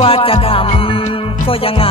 ว่าจะดำก็ยังไง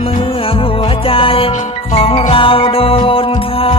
เมื่อหัวใจของเราโดนฆ่า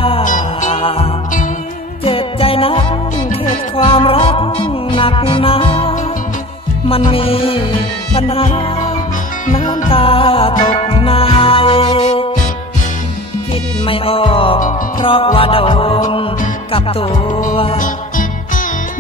เจ็บใจนักเข็ดความรักหนักหนามันมีปัญหาน้ำตาตกในคิดไม่ออกเพราะว่าโดนกับตัว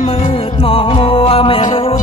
มืดมองมัวไม่รู้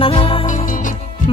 นะ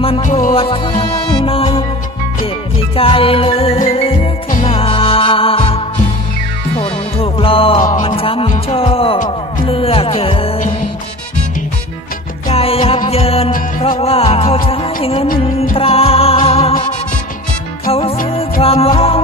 มันปวดข้างในเจ็บที่ใจเลือขนาดคนถูกหลอกมันช้ำชอบเลือกเกิน ใจยับเยิน เพราะว่าเขาใช้เงินตรา เขาซื้อความหวัง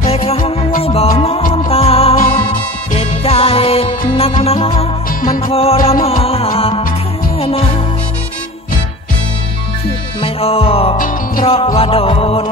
ไปครั้งไว้บ่อน้ำตา เจ็บใจหนักหนามันทรมาน อบเพราะว่าโดน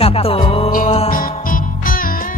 กับตัว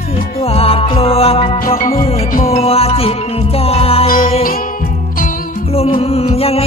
คิดหวาดกลัวเพราะมืดมัวจิตใจ กลุ่มยังไง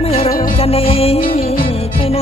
ไม่รู้จะหนีไปไหน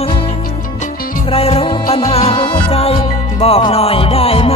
ใครรู้ปัญหาหัวใจ บอกหน่อยได้ไหม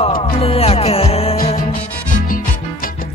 บเลือกเกิน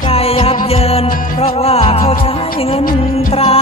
ใจยับเยิน เพราะว่าเขาใช้เงินตรา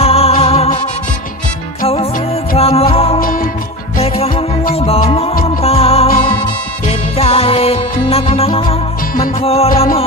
เขาซื้อความหวังไปค้างไว้บ่อน้ำตาเจ็บใจหนักหนามันทรมา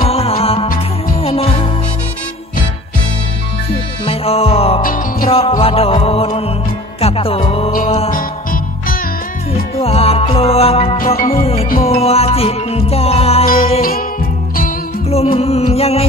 นแค่หนคิดไม่ออก เพราะว่าโดนกับตัว คิดหวา กลัวเพราะมืดมัวจิตใจ กลุ่มยังไง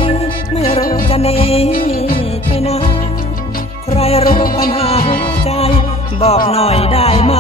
ไม่รู้จะหนีไปไหนใครรู้ปัญหาหัวใจ บอกหน่อยได้ไหม